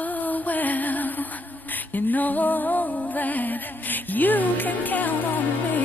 Oh well, you know that you can count on me.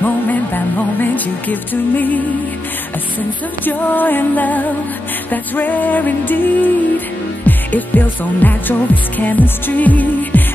Moment by moment you give to me a sense of joy and love that's rare indeed. It feels so natural, this chemistry,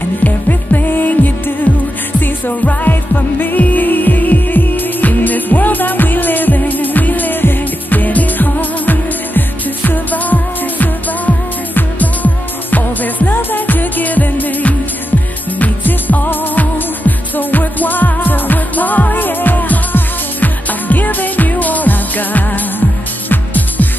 and everything you do seems so right for me.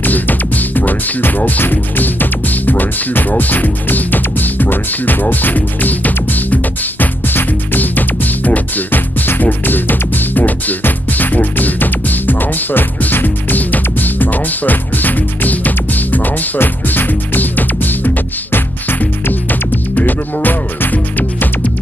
Frankie Knuckles. Frankie. Frankie Knuckles. Porque, porque, porque, porque. Sound Factory. Sound Factory. Sound. David Morales.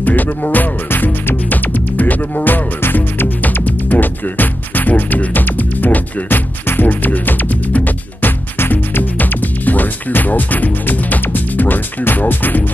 David Morales. David Morales. Porque, porque, porque, porque. Frankie Knuckles. Frankie Knuckles.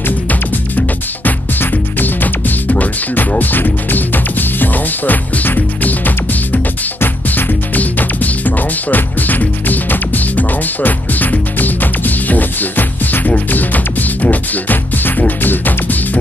Frankie Knuckles. Sound Factory. Sound Factory. Sound Factory. Porque, porque, porque, porque,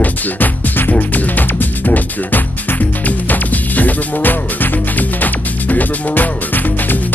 porque, porque, porque. David Morales. David Morales.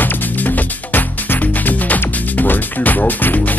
Frankie Knuckles.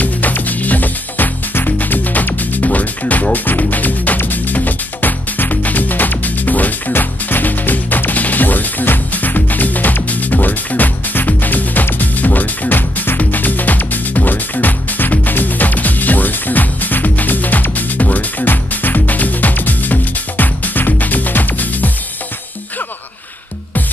Frankie Knuckles.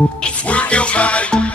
Work your body.